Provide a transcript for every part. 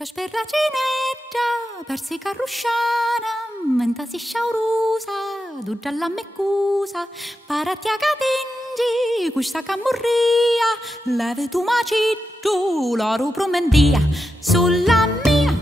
per la cinetta, persi carrusciana, menta si sciaurusa, tu già la meccusa, parati a catingi, questa camurria, leve tu macittu, l'oro promendia, sulla mia,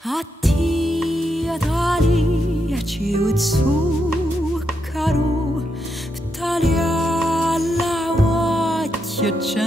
a tia talia, ci zuccaru, talia la vacchia, c'è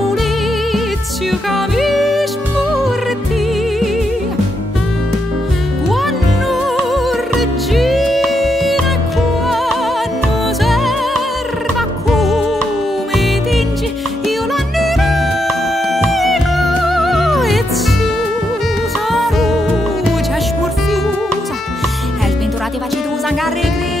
batido e angarregres.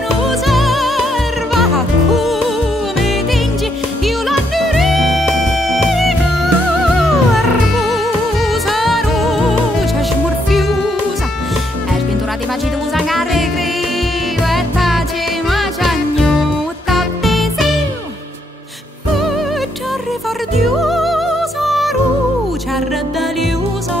arredda li usa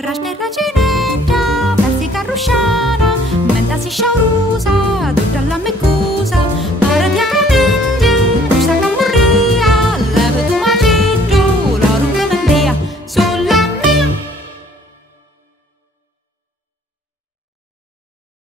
Rasperra cinetta, persica rusciana, menta si sciaurusa.